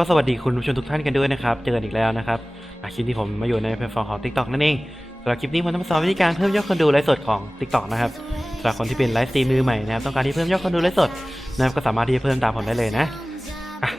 ก็สวัสดีคุณผู้ชมทุกท่านกันด้วยนะครับ เจอกันอีกแล้วนะครับคลิปที่ผมมาอยู่ในแพลตฟอร์มของ TikTok นั่นเองสำหรับคลิปนี้ผมจะมาสอนวิธีการเพิ่มยอดคนดูไลฟ์สดของ TikTok นะครับสำหรับคนที่เป็นไลฟ์สตรีมมือใหม่นะครับต้องการที่เพิ่มยอดคนดูไลฟ์สดนะครับก็สามารถที่จะเพิ่มตามผมได้เลยนะ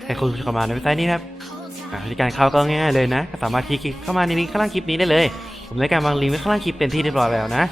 ให้คุณผู้ชมเข้ามาในเว็บไซต์นี้นะครับวิธีการเข้าก็ง่ายๆเลยนะก็สามารถคลิกเข้ามาในลิงก์ข้างล่างคลิปนี้ได้เลย ผมได้การวางลิงก์ไว้ข้างล่างคลิปเป็นที่เรียบร้อยแล้วนะ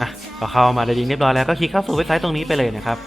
อะพอเข้ามาในลิงก์เรียบร้อยแล้วก็คลิกเข้าสู่เว็บไซต์ตรงนี้ไปเลยนะครับ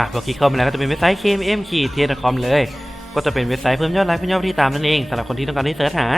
อะพอคลิกเข้ามาแล้วก็จะเป็นเว็บไซต์ kmm t c o m เลย ก็จะเป็นเว็บไซต์เพิ่มยอดไลค์เพิ่มยอดที่ตามนั่นเองสำหรับคนที่ต้องการที่เสิร์ชหา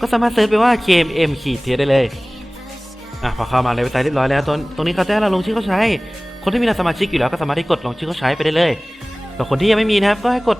ก็สามารถเสิร์ชไปว่า kmm t ได้เลยอะพอเข้ามาในเว็บไซต์เรียบร้อยแล้วตรงตรงนี้เขาจะให้เราลงชื่อเขาใช้ คนที่มีสมาชิกอยู่แล้วก็สามารถที่กดลงชื่อเขาใช้ไปได้เลยแต่คนที่ยังไม่มีนะครับก็ให้กด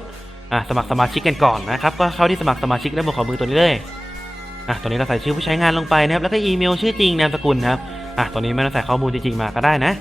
อะสมัครสมาชิกกันก่อนนะครับก็เข้าที่สมัครสมาชิกและบนขอมือตัวนี้เลยอะตัวนี้เราใส่ชื่อผู้ใช้งานลงไปนะครับแล้วก็อีเมลชื่อจริงนามสกุลนะครับอะตัวนี้ไม่ต้องใส่ข้อมูลจริงๆมาก็ได้นะ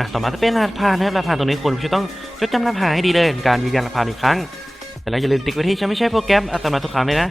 อะต่อมาจะเป็นรหัสผ่านนะครับรหัสผ่านตรงนี้คุณจะต้องจดจำรหัสผ่านให้ดีเลยการยืนยันรหัสผ่านอีกครั้งแต่แล้วอย่าลืมติ๊กไว้ที่ฉันไม่ใช่โปรแกรมอัตโนมัติทุกครั้งเลยนะ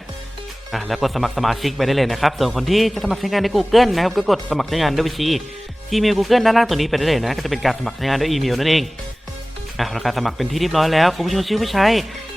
อะแล้วกดสมัครสมาชิกไปได้เลยนะครับ ส่วนคนที่จะสมัครใช้งานใน Google นะครับก็กดสมัครใช้งานด้วยบัญชีที่อีเมล Google ด้านล่างตัวนี้ไปได้เลยนะก็จะเป็นการสมัครใช้งานด้วยอีเมลนั่นเองอะทำการสมัครเป็นที่เรียบร้อยแล้วคุณผู้ชมชื่อผู้ใช้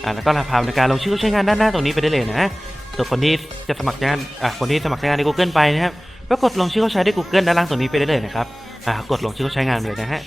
อะแล้วก็รหัสผ่านในการลงชื่อผู้ใช้งานด้านหน้าตรงนี้ไปได้เลยนะส่วนคนที่จะสมัครใช้งานอะคนที่สมัครใช้งานใน Google ไปนะครับก็กดลงชื่อเขาใช้ด้วย Google ด้านล่างตรงนี้ไปได้เลยนะครับ อะกดลงชื่อเขาใช้งานเลยนะฮะ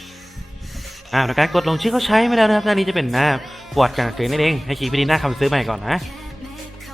อ่าในการกดลงชื่อเขาใช้ไม่แล้วนะครับหน้านี้จะเป็นหน้าปวดการซื้อนั่นเองให้คลิกไปที่หน้าคำซื้อใหม่ก่อนนะ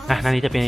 อ่าหน้านี้จะเป็น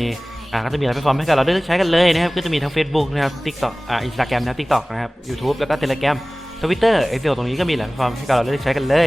อ่าก็จะมีอะไรแพลตฟอร์มให้กับเราได้เลือกใช้กันเลยนะครับก็จะมีทั้ง Facebook นะครับ TikTok อ่า Instagram นะครับ TikTok นะครับ YouTube แล้วก็ Telegram Twitter เอ็กเซลตรงนี้ก็มีหลายแพลตฟอร์มให้กับเราได้เลือกใช้กันเลย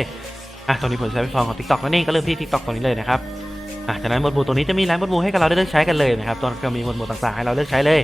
อะตรงนี้ผมใช้แพลตฟอร์มของ TikTok นั่นเองก็เริ่มที่ TikTok ตรงนี้เลยนะครับอะจากนั้นหมวดหมู่ตรงนี้จะมีหลายหมวดหมู่ให้กับเราได้เลือกใช้กันเลยนะครับตอนก็มีหมวดหมู่ต่างๆให้เราเลือกใช้เลย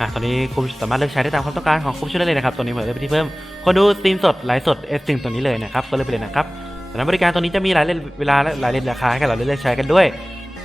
อะตอนนี้คุณสามารถเลือกใช้ได้ตามความต้องการของคุณผู้ชมได้เลยนะครับตัวนี้ผมเลือกไปที่เพิ่มคนดูสตรีมสดไลฟ์สดเอสซิงตัวนี้เลยนะครับก็เลยไปเลยนะครับแต่นั้นบริการตัวนี้จะมีหลายเลนเวลาและหลายเลนราคาให้กับเราเลือกใช้กันด้วย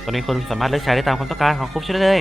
ตัวนี้คุณสามารถเลือกใช้ได้ตามความต้องการของคุณผู้ชมได้เลย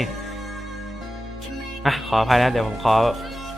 อะขออภัยนะเดี๋ยวผมขอ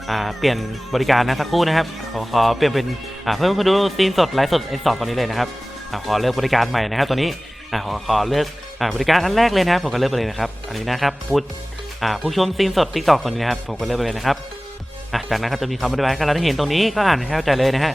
อ่าเปลี่ยนบริการนะสักครู่นะครับผมขอเปลี่ยนเป็นอ่าเพิ่มคนดูสตรีมสดไลฟ์สดเอสสองตัวนี้เลยนะครับอ่าขอเลือกบริการใหม่นะครับตัวนี้อ่าขอขอเลือกอ่าบริการอันแรกเลยนะครับผมก็เลือกไปเลยนะครับอันนี้นะครับพูด อ่าผู้ชมสตรีมสดทิกตอกตัวนี้นะครับผมก็เลือกไปเลยนะครับอะจากนั้นก็จะมีคำอธิบายให้เราได้เห็นตรงนี้ก็อ่านให้เข้าใจเลยนะฮะ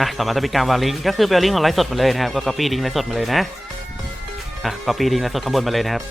อะต่อมาจะเป็นการวางลิงก์ก็คือเป็นลิงก์ของไลฟ์สดมาเลยนะครับก็ copy ลิงก์ไลฟ์สดมาเลยนะอะ copy ลิงก์ไลฟ์สดข้างบนมาเลยนะครับ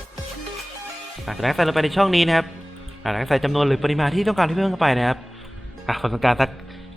อะจากนั้นใส่ลงไปในช่องนี้นะครับอะแล้วก็ใส่จำนวนหรือปริมาณที่ต้องการที่เพิ่มเข้าไปนะครับอะคนต้องการสัก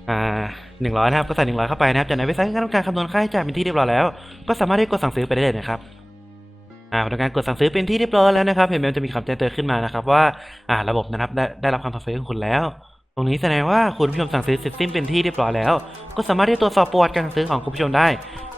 อ่าหนึ่งร้อยนะครับก็ใส่หนึ่งร้อยเข้าไปนะครับจากนั้นเว็บไซต์ก็ทำการคำนวณค่าใช้จ่ายเป็นที่เรียบร้อยแล้ว ก็สามารถที่กดสั่งซื้อไปได้เลยนะครับ อ่าทำการกดสั่งซื้อเป็นที่เรียบร้อยแล้วนะครับเห็นไหมมันจะมีคำแจ้งเตือนขึ้นมานะครับว่าอ่าระบบนะครับได้ได้รับคำสั่งซื้อของคุณแล้ว ตรงนี้แสดงว่าคุณผู้ชมสั่งซื้อเสร็จสิ้นเป็นที่เรียบร้อยแล้ว ก็สามารถที่ตรวจสอบประวัติการสั่งซื้อของคุณผู้ชมได้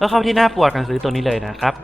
ก็เข้าที่หน้าประวัติการซื้อตัวนี้เลยนะครับ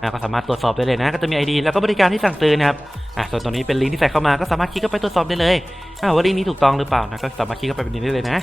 อ่าก็สามารถตรวจสอบได้เลยนะ ก็จะมี ID แล้วก็บริการที่สั่งซื้อนะครับอ่าส่วนตรงนี้เป็นลิงก์ที่ใส่เข้ามาก็สามารถคลิกเข้าไปตรวจสอบได้เลยอ่าว่าลิงก์นี้ถูกต้องหรือเปล่านะก็สามารถคลิกเข้าไปเป็นนี้ได้เลยนะ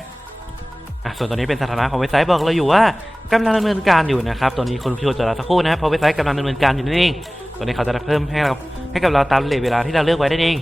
อ่าส่วนตัวนี้เป็นสถานะของเว็บไซต์บอกเราอยู่ว่ากำลังดำเนินการอยู่นะครับ ตัวนี้คุณผู้ชมจะรอสักครู่นะเพราะเว็บไซต์กำลังดำเนินการอยู่นั่นเอง ตัวนี้เขาจะเพิ่มให้เราให้กับเราตามเลทเวลาที่เราเลือกไว้นั่นเอง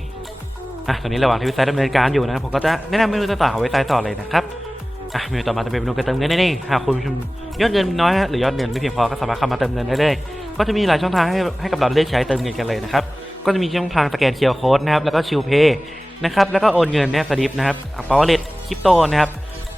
อะตอนนี้ระหว่างที่เว็บไซต์ดำเนินการอยู่นะครับผมก็จะแนะนำเมนูต่างๆของเว็บไซต์ต่อเลยนะครับอะเมนูต่อมาจะเป็นเมนูการเติมเงินนั่นเองหากคุณผู้ชมยอดเงินน้อยหรือยอดเงินไม่เพียงพอก็สามารถเข้ามาเติมเงินได้เลย ก็จะมีหลายช่องทางให้ให้กับเราได้ใช้เติมเงินกันเลยนะครับก็จะมีช่องทางสแกนเคียร์โค้ดนะครับแล้วก็ชิลเพย์นะครับแล้วก็โอนเงินเนี่ยสลิปนะครับปาวเวอร์เลทคริปโตนะครับ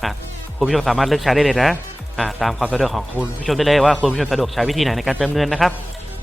อะคุณผู้ชมสามารถเลือกใช้ได้เลยนะอะตามความสะดวกของคุณผู้ชมได้เลยว่าคุณผู้ชมสะดวกใช้วิธีไหนในการเติมเงินนะครับ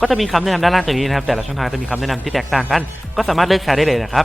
ก็จะมีคำแนะนำด้านล่างตรงนี้นะครับแต่ละช่องทางจะมีคำแนะนำที่แตกต่างกัน ก็สามารถเลือกใช้ได้เลยนะครับ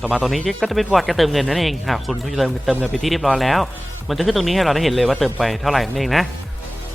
ต่อมาตรงนี้ก็จะเป็นประวัติการเติมเงินนั่นเองหากคุณเติมเติมเงินไปที่เรียบร้อยแล้ว มันจะขึ้นตรงนี้ให้เราได้เห็นเลยว่าเติมไปเท่าไหร่นั่นเองนะ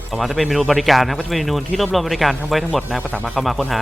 ต่อมาจะเป็นเมนูบริการนะครับก็จะเป็นเมนูที่รวบรวมบริการทั้งไว้ทั้งหมดนะก็สามารถเข้ามาค้นหา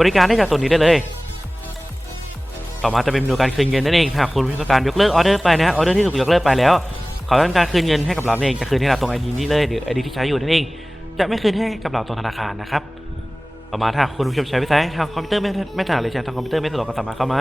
บริการได้จากตัวนี้ได้เลย ต่อมาจะเป็นเมนูการคืนเงินนั่นเองหากคุณต้องการยกเลิกออเดอร์ไปนะออเดอร์ที่ถูกยกเลิกไปแล้วเขาต้องการคืนเงินให้กับเราเองจะคืนให้เราตรงไอดีนี้เลยหรือไอดีที่ใช้อยู่นั่นเอง จะไม่คืนให้กับเราตรงธนาคารนะครับ ต่อมาถ้าคุณผู้ชมใช้เว็บไซต์ทางคอมพิวเตอร์ไม่ไม่ถนัดเลยใช้ทางคอมพิวเตอร์ไม่สะดวกก็สามารถเข้ามา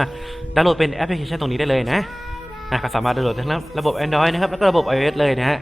ดาวน์โหลดเป็นแอปพลิเคชันตรงนี้ได้เลยนะอะก็สามารถดาวน์โหลดทั้งระบบ Android นะครับแล้วก็ระบบ iOS เลยนะฮะ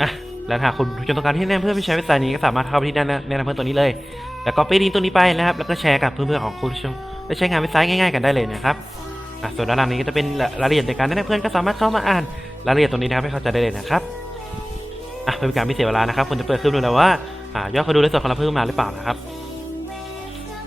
อะแล้วถ้าคุณผู้ชมต้องการที่แนะนำเพื่อนไปใช้เว็บไซต์นี้ก็สามารถเข้าไปที่ด้านแนะนำเพื่อนตัวนี้เลย แล้วก็ไปลิงก์ตัวนี้ไปนะครับ แล้วก็แชร์กับเพื่อนๆของคุณผู้ชมได้ใช้งานเว็บไซต์ง่ายๆกันได้เลยนะครับอะส่วนด้านล่างนี้ก็จะเป็นรายละเอียดในการแนะนำเพื่อนก็สามารถเข้ามาอ่านรายละเอียดตรงนี้นะครับให้เข้าใจได้เลยนะครับอะเพื่อเป็นการไม่เสียเวลานะครับผมจะเปิดขึ้นดูแล้วว่า อ่ายอดคนดูและสดของเราเพิ่มมาหรือเปล่านะครับ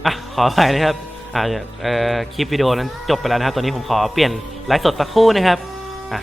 อะขออภัยนะครับอ่าเอ่อคลิปวิดีโอนั้นจบไปแล้วนะครับตัวนี้ผมขอเปลี่ยนไลฟ์สดสักครู่นะครับอะ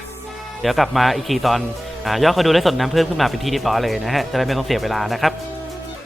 เดี๋ยวกลับมาอีกทีตอนอ่ายอดคนดูไลฟ์สดนั้นเพิ่มขึ้นมาเป็นที่เรียบร้อยเลยนะฮะจะได้ไม่ต้องเสียเวลานะครับ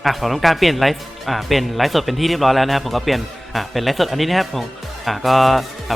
อะผมต้องการเปลี่ยนไลฟ์อ่าเป็นไลฟ์สดเป็นที่เรียบร้อยแล้วนะครับผมก็เปลี่ยนอ่าเป็นไลฟ์สดอันนี้นะครับผมอ่าก็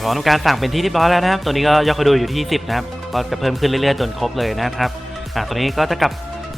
ผมต้องการสั่งเป็นที่เรียบร้อยแล้วนะครับตัวนี้ก็ยอดคนดูอยู่ที่ 10 นะครับก็จะเพิ่มขึ้นเรื่อยๆจนครบเลยนะครับอ่าตัวนี้ก็จะกลับ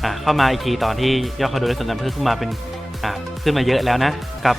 อ่าเข้ามาอีกทีตอนที่ยอดคนโดูไลฟ์สดนั้นเพิ่มขึ้นมาเป็นอ่าขึ้นมาเยอะแล้วนะกับ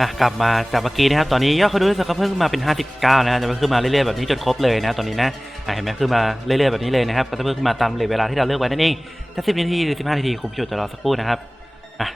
อะกลับมาจากเมื่อกี้นะครับตอนนี้ยอดคนดูไลฟ์สดก็เพิ่มขึ้นมาเป็น 59 นะจะเพิ่มขึ้นมาเรื่อยๆแบบนี้จนครบเลยนะตอนนี้นะอ่าเห็นไหมขึ้นมาเรื่อยๆแบบนี้เลยนะครับก็จะเพิ่มขึ้นมาตามเลทเวลาที่เราเลือกไว้นั่นเองจะ10นาทีหรือ 15 นาทีคุณผู้ชมจะรอสักครู่นะครับอะ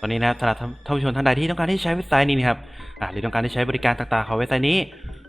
ตอนนี้นะครับสำหรับท่านผู้ชมท่านใดที่ต้องการที่ใช้เว็บไซต์นี้นะครับอ่าหรือต้องการที่ใช้บริการต่างๆของเว็บไซต์นี้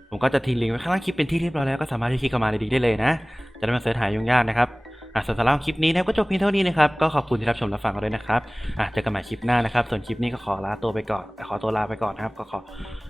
ผมก็จะทิ้งลิงก์ไว้ข้างล่างคลิปเป็นที่เรียบร้อยแล้วก็สามารถที่คลิกเข้ามาเลยดีได้เลยนะ จะได้ไมาเสิร์ชหายุ่งยากนะครับ อะส่วนสำหรับคลิปนี้นะครับก็จบเพียงเท่านี้นะครับก็ขอบคุณที่รับชมรับฟังกันด้วยนะครับอะเจอกันใหม่คลิปหน้านะครับ ส่วนคลิปนี้ก็ขอลาตัวไปก่อน ขอตัวลาไปก่อนนะครับ ก็ขอ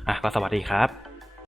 อะก็สวัสดีครับ